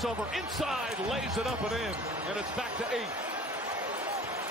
crossover inside, lays it up and in, and it's back to eight.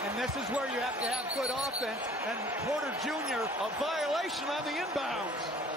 And this is where you have to have good offense. And Porter Jr. A violation on the inbounds.